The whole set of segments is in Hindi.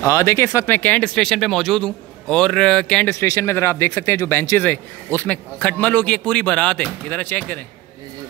देखिए इस वक्त मैं कैंट स्टेशन पे मौजूद हूँ और कैंट स्टेशन में ज़रा आप देख सकते हैं जो बेंचेस है उसमें खटमलों की एक पूरी बारात है। ये ज़रा चेक करें।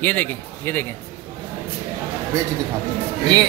ये देखें ये देखें। ये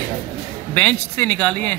बेंच से निकाली है।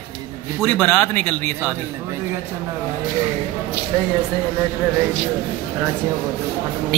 ये पूरी बारात निकल रही है साथ ही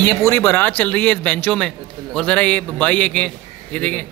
ये पूरी बारात चल रही है इस बेंचों में। और ज़रा ये भाई एक हैं ये देखें।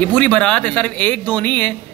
ये पूरी बारात है सर एक दो नहीं है।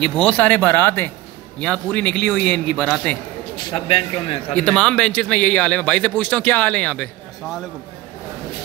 ये बहुत सारे बारात हैं। यहाँ पूरी निकली हुई है इनकी बारातें। सब बेंचों में सब ये तमाम बेंचेस में यही हाल है। मैं भाई से पूछता हूँ क्या हाल है यहाँ पे?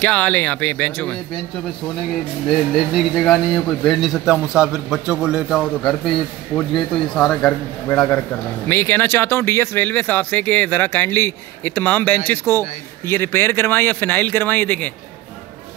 क्या हाल है यहाँ पे बेंचों में? बेंचों पे सोने के ले, लेटने की जगह नहीं है कोई बैठ नहीं सकता मुसाफिर बच्चों को लेटा हो तो घर पे ये पहुँच गए तो ये सारा घर बेड़ा गर्क कर देंगे। मैं ये कहना चाहता हूँ डीएस रेलवे साहब से कि ज़रा काइंडली ये तमाम बेंचेस को ये रिपेयर करवाएँ या फिनाइल करवाएँ ये देखें।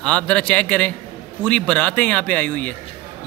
आप ज़रा चेक करें पूरी बरातें यहाँ पे आई हुई है।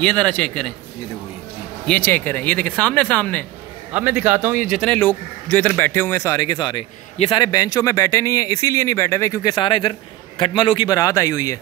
ये ज़रा चेक करें। ये देखो ये चेक करें। ये देखें सामने सामने। अब मैं दिखाता हूँ ये जितने लोग जो इधर बैठे हुए हैं सारे के सारे। ये सारे बेंचों में बैठे नहीं है इसीलिए नहीं बैठे हुए क्योंकि सारा इधर खटमलों की बारात आई हुई है।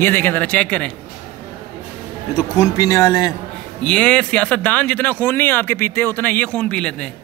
ये देखें ज़रा चेक करें। ये तो खून पीने वाले हैं। ये सियासतदान जितना खून नहीं आपके पीते उतना ये खून पी लेते हैं।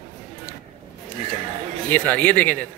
ये सारे ये देखें देख।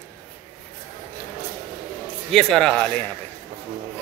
ये सारा हाल है यहाँ पे।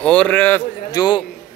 और जो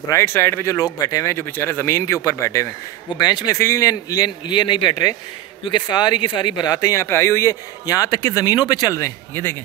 राइट साइड पे जो लोग बैठे हुए हैं जो बेचारे ज़मीन के ऊपर बैठे हुए हैं वो बेंच में इसीलिए लिए, लिए नहीं बैठ रहे क्योंकि सारी की सारी बरातें यहाँ पे आई हुई है। यहाँ तक कि ज़मीनों पे चल रहे हैं। ये देखें।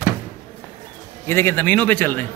ये देखें ज़मीनों पे चल रहे हैं।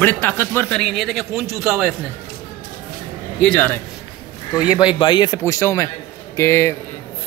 बड़े ताकतवर तरीन। ये देखें खून चूसा हुआ है इसने। ये जा रहा है। तो ये भाई एक भाई से पूछता हूँ मैं कि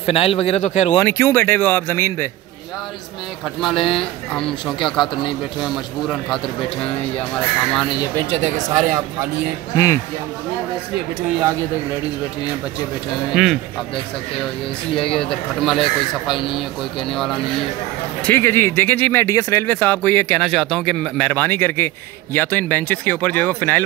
फ़िनाइल वगैरह तो खैर हुआ नहीं। क्यों बैठे हुए आप ज़मीन पे? यार इसमें खटमल हैं। हम शौकिया खातर नहीं बैठे हैं मजबूरन खातर बैठे हैं। ये हमारा सामान है ये बेंच देखे सारे आप खाली हैं। हम्म। ये हम ज़मीन इसलिए बैठे हैं आगे देख लेडीज़ बैठी हुई हैं बच्चे बैठे हुए हैं। हम्म। आप देख सकते हो ये इसलिए है कि इधर खटमल है कोई सफ़ाई नहीं है कोई कहने वाला नहीं है। ठीक है जी देखिए जी मैं डीएस रेलवे साहब को ये कहना चाहता हूँ कि मेहरबानी करके या तो इन बेंचेस के ऊपर जो है वो फिनाइल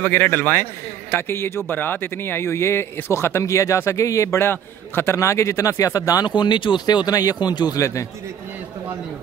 वगैरह डलवाएँ ताकि ये जो बारात इतनी आई हुई है इसको ख़त्म किया जा सके। ये बड़ा ख़तरनाक है जितना सियासतदान खून नहीं चूसते उतना ये खून चूस लेते हैं। estão ali.